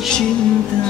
cinta.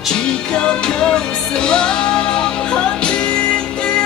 Jika kau selalu hati ini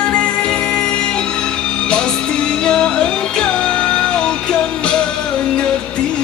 Pastinya engkau kan mengerti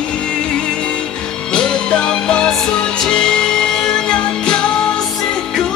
Betapa sucinya kasihku.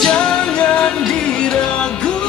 Jangan diragu.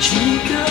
Jika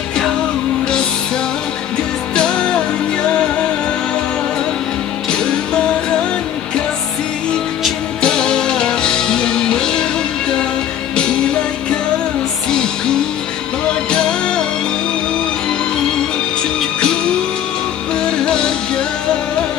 girl.